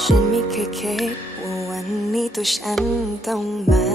ฉันไม่เคยคิดว่าวันนี้ตัวฉันต้องมา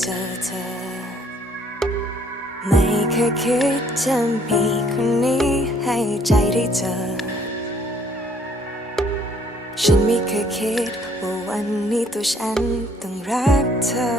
เจอเธอ ไม่เคยคิดจะมีคนนี้ให้ใจได้เจอ ฉันไม่เคยคิดว่าวันนี้ตัวฉันต้องรักเธอ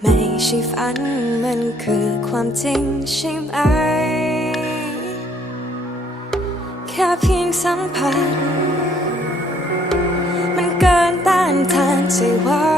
ไม่ใช่ฝันมันคือความจริงใช่ไหม แค่เพียงสัมผัสมันเกินต้านทานใจว่า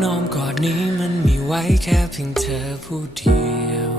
นเหมือนน้อมกอดนี้มันมีไว้แค่เพียงเธอผู้เดียว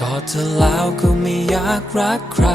กอดเธอแล้วก็ไม่อยากรักใคร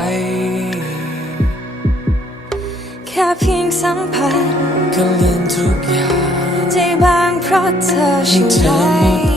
แค่เพียงสัมผัสก็เลือนทุกอย่างใจบางเพราะเธอให้ใช่เธไหม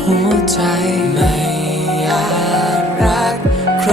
อหมดหัวใจไม่อยากรักใคร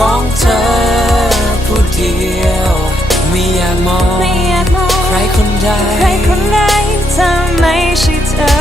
ของเธอผู้เดียวไม่อยากมองไม่อยากมองใครคนใดใครคนไหนถ้าไม่ใช่เธอ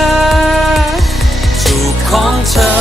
ถูกของเธอ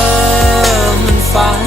มันฝัง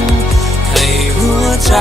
ให้หัวใจ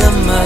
ละเมอ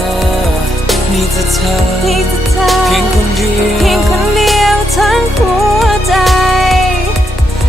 มีแต่เธอมีแต่เธอเพียงคนเดียวเพียงคนเดียวทั้งหัวใจ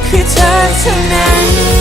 คือเธอเท่านั้น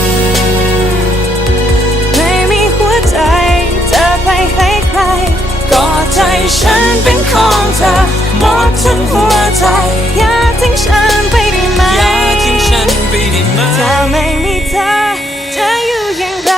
หมดทั้งหัวใจ อย่าทิ้งฉันไปได้ไหมอย่าทิ้งฉันไปได้ไหมถ้าไม่มีเธอจะอยู่อย่างไร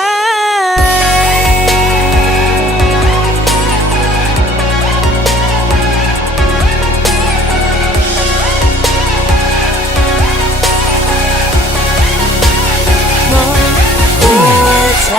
หมดหัวใจ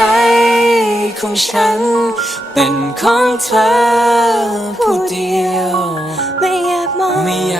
ของฉันเป็นของเธอผู้เดียว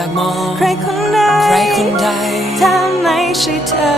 ากมองใครคนใดใถ้าไม่ใช่เธอ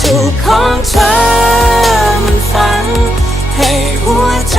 จูบของเธอมันฟัง ให้หัวใจ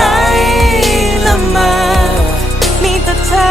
ละเมอมีแต่เธอ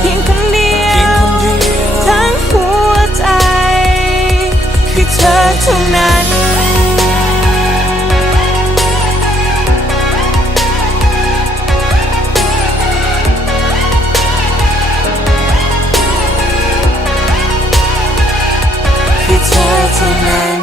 เพียงคนเดียวทั้งหัวใจ คือเธอเท่านั้น be turtle tonight.